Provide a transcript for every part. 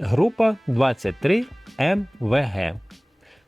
Група 23 МВГ.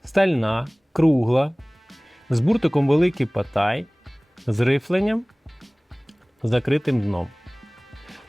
Стальна, кругла, з буртиком великий патай, з рифленням, закритим дном.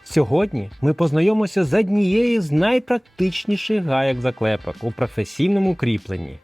Сьогодні ми познайомимося з однією з найпрактичніших гайок заклепок у професійному кріпленні.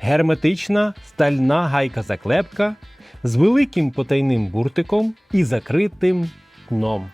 Герметична стальна гайка-заклепка з великим потайним буртиком і закритим дном.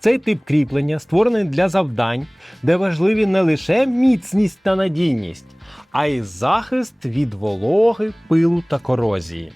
Цей тип кріплення створений для завдань, де важливі не лише міцність та надійність, а й захист від вологи, пилу та корозії.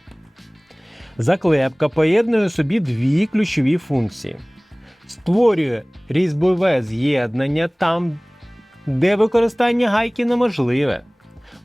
Заклепка поєднує собі дві ключові функції: створює різьбове з'єднання там, де використання гайки неможливе,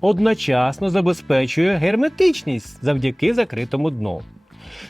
одночасно забезпечує герметичність завдяки закритому дну.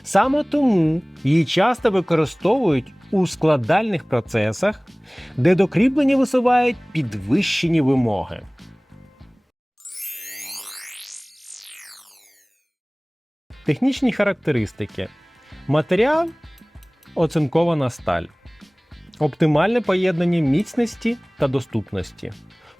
Саме тому її часто використовують у складальних процесах, де до кріплення висувають підвищені вимоги. Технічні характеристики. Матеріал оцинкована сталь. Оптимальне поєднання міцності та доступності.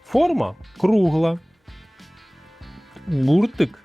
Форма кругла. Буртик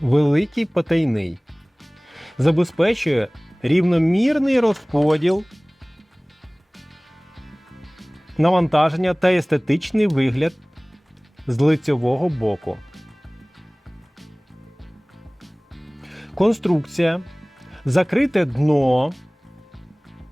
великий потайний. Забезпечує рівномірний розподіл навантаження та естетичний вигляд з лицьового боку. Конструкція. Закрите дно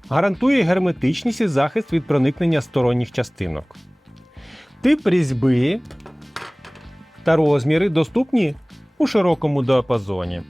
гарантує герметичність і захист від проникнення сторонніх частинок. Тип різьби та розміри доступні у широкому діапазоні.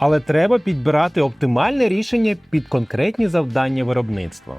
Але треба підбирати оптимальне рішення під конкретні завдання виробництва.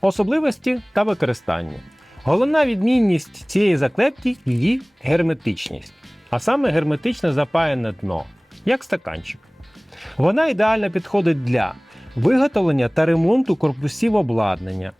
Особливості та використання. Головна відмінність цієї заклепки її герметичність, а саме герметичне запаяне дно, як стаканчик. Вона ідеально підходить для виготовлення та ремонту корпусів обладнання,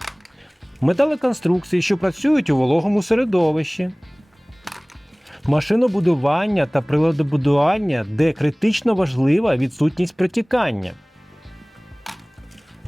металоконструкцій, що працюють у вологому середовищі, машинобудування та приладобудування, де критично важлива відсутність протікання,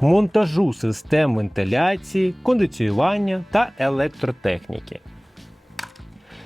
монтажу систем вентиляції, кондиціювання та електротехніки.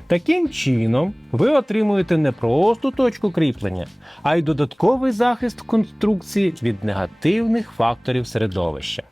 Таким чином, ви отримуєте не просто точку кріплення, а й додатковий захист конструкції від негативних факторів середовища.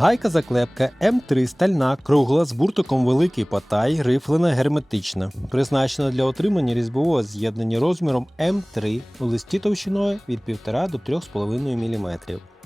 Гайка заклепка М3 стальна, кругла з буртиком великий потай, рифлена герметична, призначена для отримання різьбового з'єднання розміром М3 у листі товщиною від 1,5 до 3,5 мм.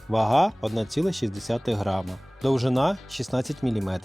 Вага 1,6 грама, довжина 16 мм,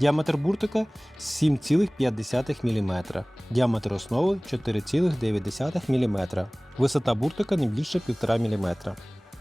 діаметр буртика 7,5 мм, діаметр основи 4,9 мм, висота буртика не більше 1,5 мм.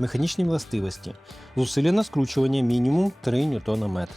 Механічні властивості. Зусилля на скручування мінімум 3 Нм.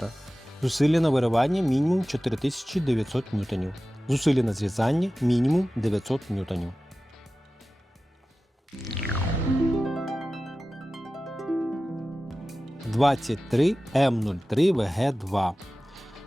Зусилля на виривання мінімум 4900 Н. Зусилля на зрізання мінімум 900 Н. Двадцять М03 ВГ2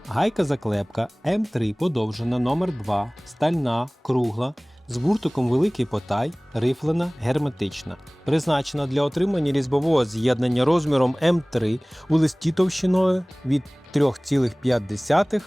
Гайка заклепка М3 подовжена номер 2 стальна, кругла, з буртиком великий потай, рифлена, герметична. Призначена для отримання різьбового з'єднання розміром М3 у листі товщиною від 3,5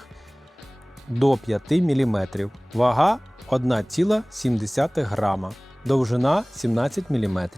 до 5 мм. Вага 1,7 грама. Довжина 17 мм.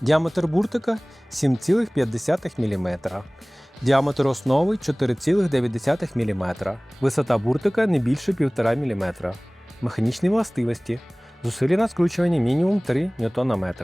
Діаметр буртика 7,5 мм. Діаметр основи 4,9 мм. Висота буртика не більше 1,5 мм. Механічні властивості. Зусилля на скручування мінімум 3 Нм.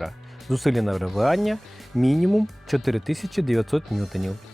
Зусилля на вривання мінімум 4900 Н.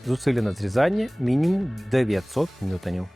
Зусилля на зрізання мінімум 900 Н.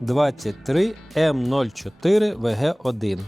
Двадцять М04 ВГ1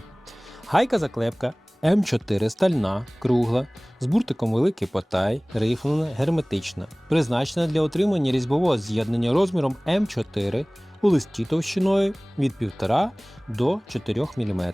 Гайка заклепка М4 стальна, кругла, з буртиком великий потай, рифлена, герметична, призначена для отримання різьбового з'єднання розміром М4 у листі товщиною від 1,5 до 4 мм.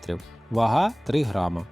Вага 3 грама.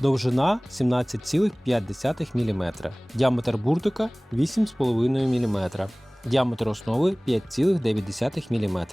довжина 17,5 мм, діаметр буртика 8,5 мм, діаметр основи 5,9 мм,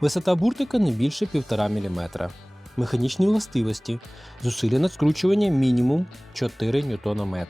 висота буртика не більше 1,5 мм. Механічні властивості. Зусилля на скручування мінімум 4 Нм.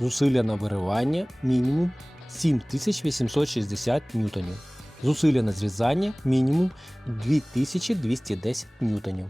Зусилля на виривання мінімум 7860 ньютонів. Зусилля на зрізання мінімум 2210 ньютонів.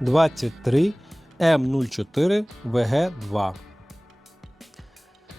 Двадцять три М04 ВГ2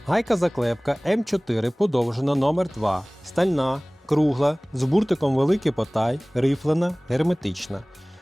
Гайка заклепка М4 подовжена номер 2 стальна, кругла, з буртиком великий потай, рифлена, герметична.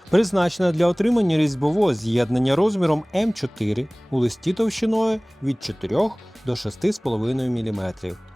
Призначена для отримання різьбового з'єднання розміром М4 у листі товщиною від 4 до 6,5 мм.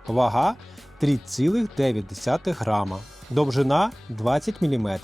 Вага 3,9 грама. Довжина 20 мм.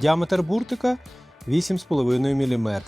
Діаметр буртика 8,5 мм.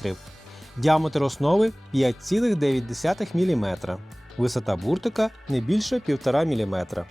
Діаметр основи 5,9 мм. Висота буртика не більше 1,5 мм.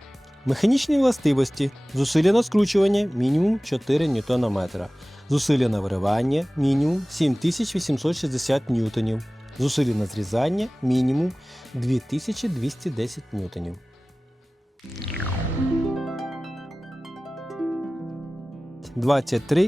Механічні властивості. Зусилля на скручування мінімум 4 Нм. Зусилля на виривання мінімум 7860 ньютонів. Зусилля на зрізання мінімум 2210 ньютонів.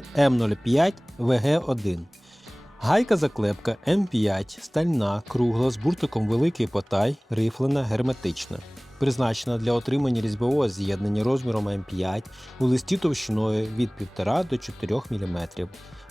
– М05 ВГ1 Гайка заклепка М5 стальна, кругла з буртиком великий потай, рифлена, герметична. Призначена для отримання різьбового з'єднання розміром М5 у листі товщиною від 1,5 до 4 мм.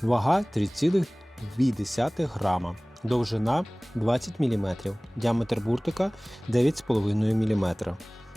Вага 3,2 грама. Довжина 20 мм. Діаметр буртика 9,5 мм.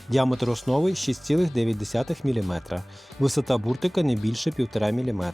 Діаметр основи 6,9 мм. Висота буртика не більше 1,5 мм.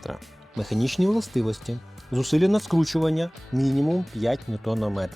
Механічні властивості. Зусилля на скручування мінімум 5 Нм.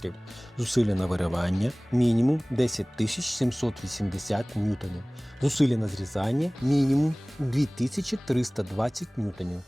Зусилля на виривання мінімум 10780 ньютонів. Зусилля на зрізання мінімум 2320 ньютонів.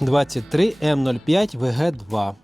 Двадцять М05 ВГ2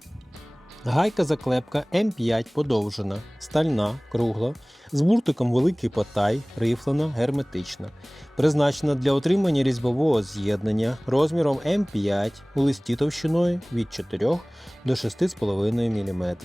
Гайка заклепка М5 подовжена, стальна, кругла, з буртиком великий потай, рифлена, герметична. Призначена для отримання різьбового з'єднання розміром М5 у листі товщиною від 4 до 6,5 мм.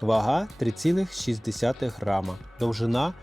Вага 3,6 грама. Довжина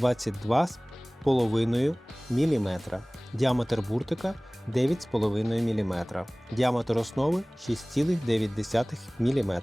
22,5 мм. Діаметр буртика 9,5 мм. Діаметр основи 6,9 мм.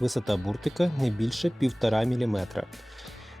Висота буртика не більше 1,5 мм.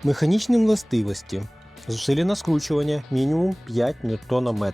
Механічні властивості. Зусилля на скручування мінімум 5 Нм.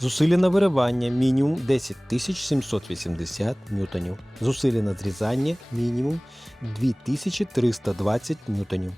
Зусилля на виривання мінімум 10780 ньютонів. Зусилля на зрізання мінімум 2320 ньютонів.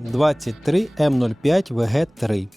Двадцять М05 ВГ3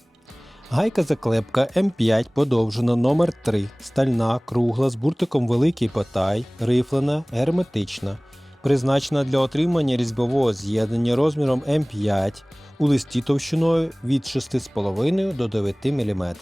Гайка заклепка М5 подовжена номер 3 стальна, кругла з буртиком великий потай, рифлена, герметична. Призначена для отримання різьбового з'єднання розміром М5 у листі товщиною від 6,5 до 9 мм.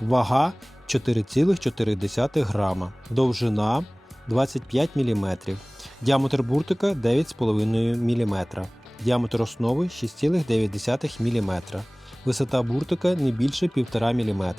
Вага 4,4 грама. Довжина 25 мм. Діаметр буртика 9,5 мм. Діаметр основи 6,9 мм. Висота буртика не більше 1,5 мм.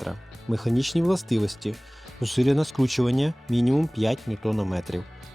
Механічні властивості. Зусилля на скручування мінімум 5 Нм.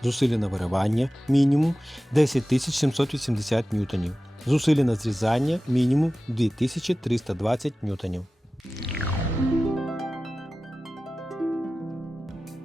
Зусилля на виривання мінімум 10780 ньютонів. Зусилля на зрізання мінімум 2320 ньютонів.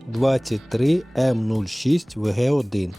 23 М06 ВГ1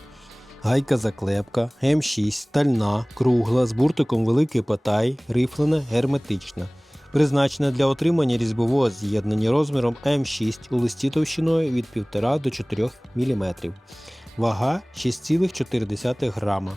Гайка заклепка М6 стальна, кругла з буртиком великий потай, рифлена, герметична. Призначена для отримання різьбового з'єднання розміром М6 у листі товщиною від 1,5 до 4 мм. Вага 6,4 грама.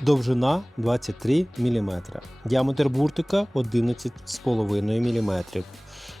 Довжина 23 мм. Діаметр буртика 11,5 мм.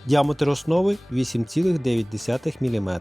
Діаметр основи 8,9 мм.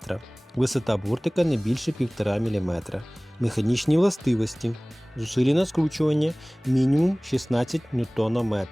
Висота буртика не більше 1,5 мм. Механічні властивості. Зусилля на скручування мінімум 16 Нм.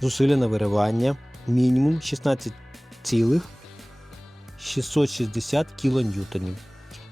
Зусилля на виривання мінімум 16,660 кН.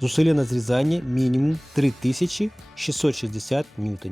Зусилля на зрізання мінімум 3660 Н. –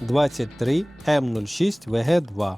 23 М06 ВГ2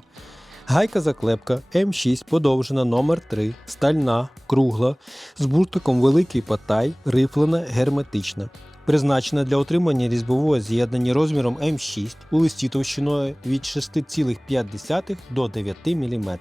Гайка заклепка М6 подовжена номер 3 стальна, кругла, з буртиком великий патай, рифлена, герметична. Призначена для отримання різьбового з'єднання розміром М6 у листі товщиною від 6,5 до 9 мм,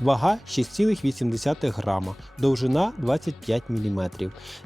вага 6,8 грама, довжина 25 мм,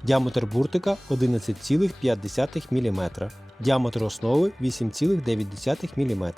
діаметр буртика 11,5 мм, діаметр основи 8,9 мм,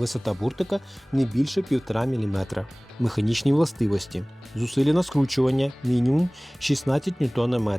висота буртика не більше 1,5 мм. Механічні властивості. Зусилля на скручування мінімум 16 Нм.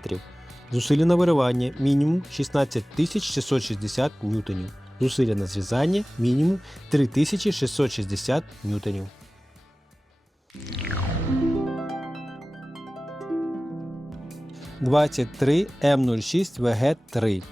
Зусилля на виривання мінімум 16 660 ньютонів. Зусилля на зрізання мінімум 3660 ньютонів. «23 М06 ВГ3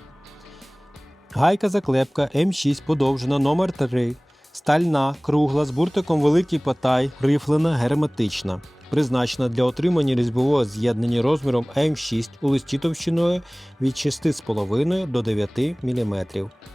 Гайка заклепка М6 подовжена номер 3 Стальна, кругла з буртиком великий патай, рифлена, герметична. Призначена для отримання різьбового з'єднання розміром М6 у листі товщиною від 6,5 до 9 мм.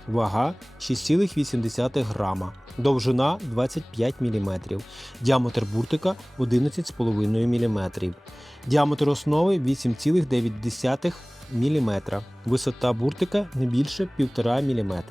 Вага 6,8 грама. Довжина 25 мм. Діаметр буртика 11,5 мм. Діаметр основи 8,9 мм. Висота буртика не більше 1,5 мм.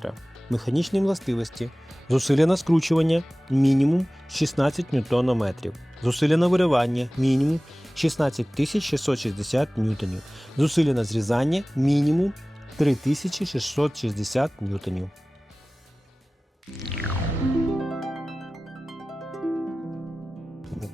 Механічні властивості. Зусилля на скручування мінімум 16 Нм. Зусилля на виривання мінімум 16 660 ньютонів. Зусилля на зрізання мінімум 3660 ньютонів.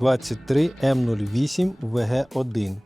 «23 М08 ВГ1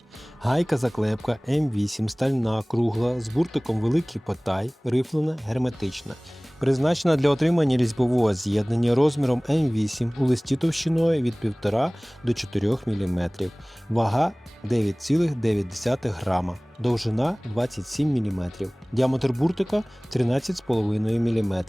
Гайка заклепка М8 стальна кругла з буртиком великий потай, рифлена, герметична. Призначена для отримання різьбового з'єднання розміром М8 у листі товщиною від 1,5 до 4 мм. Вага 9,9 грама. Довжина 27 мм. Діаметр буртика 13,5 мм.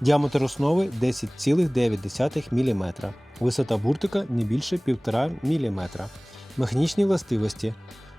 Діаметр основи 10,9 мм. Висота буртика не більше 1,5 мм. Механічні властивості.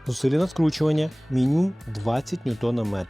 Зусилля на скручування мінімум 20 Нм.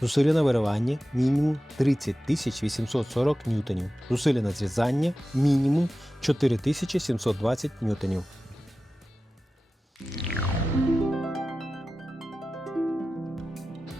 Зусилля на виривання мінімум 30 840 ньютонів. Зусилля на зрізання мінімум 4720 ньютонів.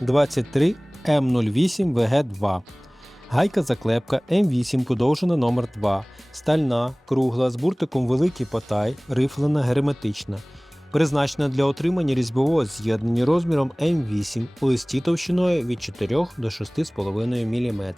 «23 М08 ВГ2 Гайка заклепка М8 подовжена номер 2 стальна, кругла з буртиком великий потай, рифлена, герметична. Призначена для отримання різьбового з'єднання розміром М8 у листі товщиною від 4 до 6,5 мм.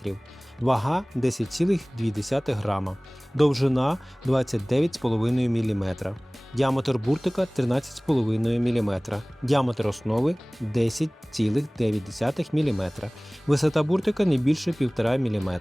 Вага 10,2 грама. Довжина 29,5 мм. Діаметр буртика 13,5 мм. Діаметр основи 10,9 мм. Висота буртика не більше 1,5 мм.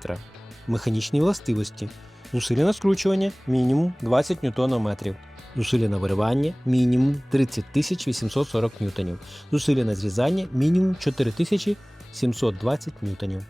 Механічні властивості. Зусилля на скручування мінімум 20 Нм. Зусилля на виривання мінімум 30 840 ньютонів. Зусилля на зрізання мінімум 4720 ньютонів.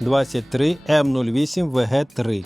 «23 М08 ВГ3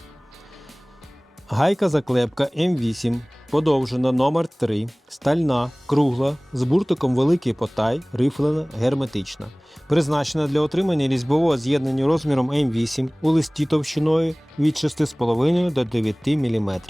Гайка заклепка М8 подовжена номер 3 стальна, кругла, з буртиком великий потай, рифлена, герметична. Призначена для отримання різьбового з'єднання розміром М8 у листі товщиною від 6,5 до 9 мм.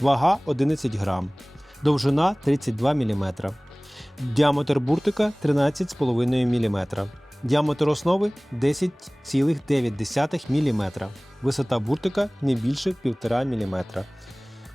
Вага 11 грам. Довжина 32 мм. Діаметр буртика 13,5 мм. Діаметр основи 10,9 мм. Висота буртика не більше 1,5 мм.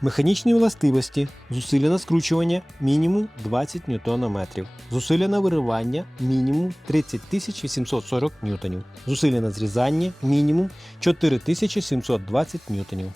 Механічні властивості. Зусилля на скручування мінімум 20 Нм. Зусилля на виривання мінімум 30 840 ньютонів. Зусилля на зрізання мінімум 4720 ньютонів.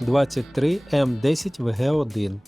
«23 М10 ВГ1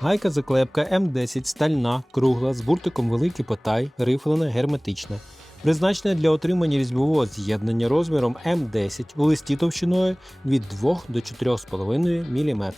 Гайка заклепка М10 стальна, кругла з буртиком великий потай, рифлена, герметична. Призначена для отримання різьбового з'єднання розміром М10 у листі товщиною від 2 до 4,5 мм.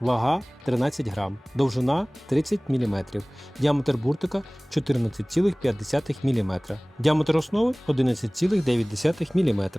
Вага 13 грам, довжина 30 мм, діаметр буртика 14,5 мм, діаметр основи 11,9 мм,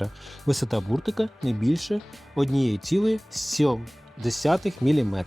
висота буртика не більше 1,7 мм.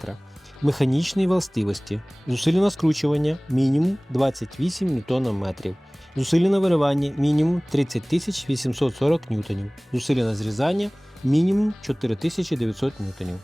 Механічні властивості. Зусилля на скручування мінімум 28 Нм. Зусилля на виривання мінімум 30 840 Н. Зусилля на зрізання мінімум 4900 Н.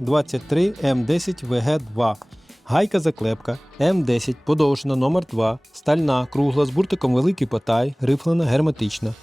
«23 М10 ВГ2. Гайка заклепка М10 подовжена номер 2 стальна, кругла з буртиком великий потай, рифлена, герметична.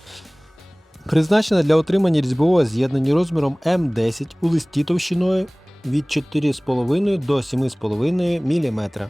Призначена для отримання різьбового з'єднання розміром М10 у листі товщиною від 4,5 до 7,5 мм.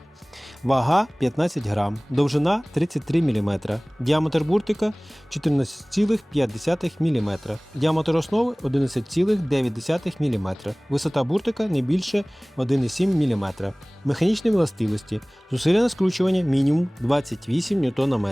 Вага 15 грам, довжина 33 мм, діаметр буртика 14,5 мм, діаметр основи 11,9 мм, висота буртика не більше 1,7 мм. Механічні властивості. Зусилля на скручування мінімум 28 Нм,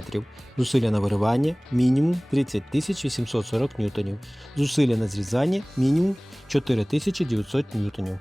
зусилля на виривання мінімум 30 840 Н, зусилля на зрізання мінімум 4900 Н.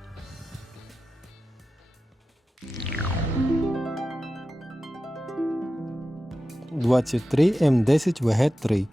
«23 М10 ВГ3.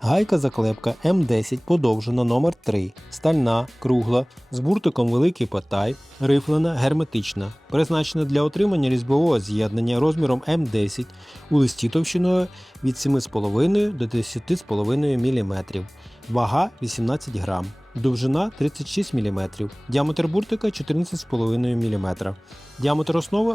Гайка заклепка М10 подовжена номер 3 стальна, кругла, з буртиком великий потай, рифлена, герметична, призначена для отримання різьбового з'єднання розміром М10 у листі товщиною від 7,5 до 10,5 мм, вага 18 грам, довжина 36 мм, діаметр буртика 14,5 мм, діаметр основи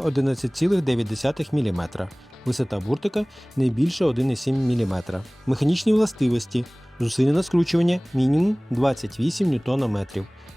11,9 мм. Висота буртика не більше 1,7 мм. Механічні властивості. Зусилля на скручування мінімум 28 Нм.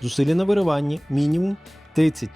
Зусилля на виривання мінімум 30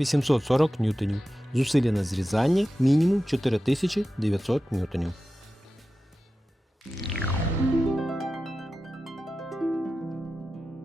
840 Н. Зусилля на зрізання мінімум 4900 Н.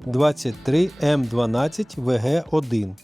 «23 М12 ВГ1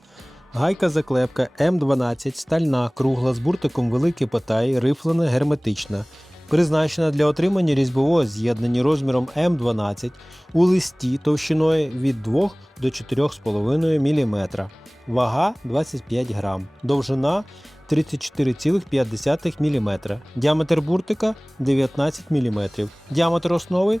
Гайка заклепка М12 стальна, кругла з буртиком великий потай, рифлена, герметична. Призначена для отримання різьбового з'єднання розміром М12 у листі товщиною від 2 до 4,5 мм. Вага 25 грам. Довжина 34,5 мм. Діаметр буртика 19 мм. Діаметр основи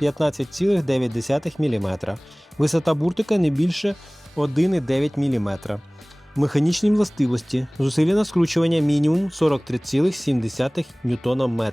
15,9 мм. Висота буртика не більше 1,9 мм. Механічні властивості. Зусилля на скручування мінімум 43,7 Нм.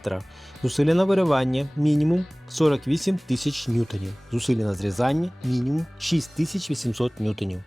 Зусилля на виривання мінімум 48 тисяч ньютонів. Зусилля на зрізання мінімум 6800 ньютонів.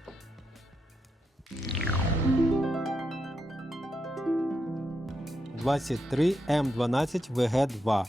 «23 М12 ВГ2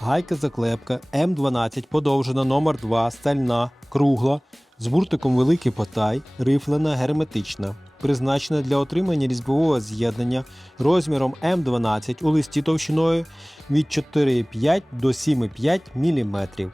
Гайка заклепка М12 подовжена номер 2 стальна, кругла, з буртиком великий потай, рифлена, герметична. Призначена для отримання різьбового з'єднання розміром М12 у листі товщиною від 4,5 до 7,5 мм.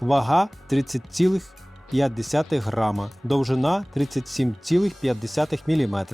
Вага 30,5 грама, довжина 37,5 мм,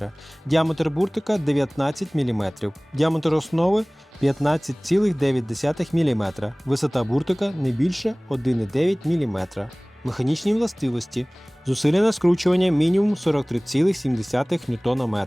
діаметр буртика 19 мм, діаметр основи 15,9 мм, висота буртика не більше 1,9 мм. Механічні властивості. Зусилля скручування мінімум 43,7 Нм.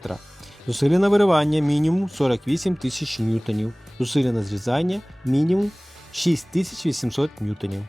Зусилля на виривання мінімум 48 тисяч ньютонів. Зусилля зрізання мінімум 6800 ньютонів.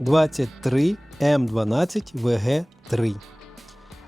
«23 М12 ВГ3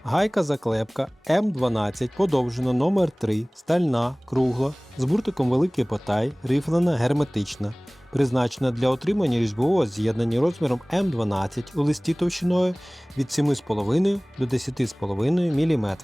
Гайка заклепка М12 подовжена номер 3 стальна, кругла, з буртиком великий потай, рифлена, герметична. Призначена для отримання різьбового з'єднання розміром М12 у листі товщиною від 7,5 до 10,5 мм.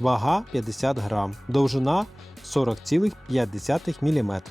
Вага 50 грам, довжина 40,5 мм.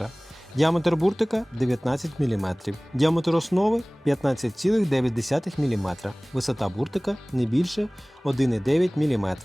Діаметр буртика 19 мм. Діаметр основи 15,9 мм. Висота буртика не більше 1,9 мм.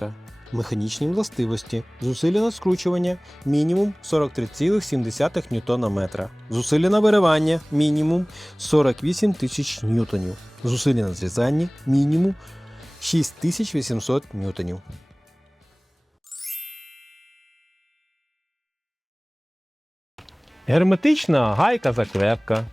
Механічні властивості. Зусилля на скручування мінімум 43,7 Нм. Зусилля на виривання мінімум 48 тисяч ньютонів. Зусилля на зрізання мінімум 6800 ньютонів. Герметична гайка заклепка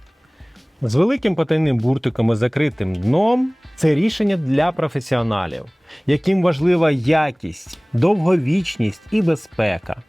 з великим потайним буртиком і закритим дном це рішення для професіоналів, яким важлива якість, довговічність і безпека.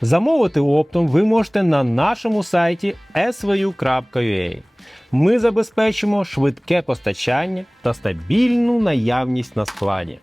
Замовити оптом ви можете на нашому сайті svu.ua. Ми забезпечимо швидке постачання та стабільну наявність на складі.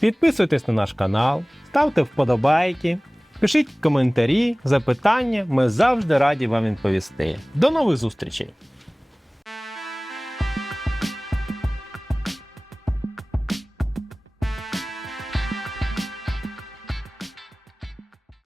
Підписуйтесь на наш канал, ставте вподобайки, пишіть коментарі, запитання. Ми завжди раді вам відповісти. До нових зустрічей!